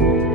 you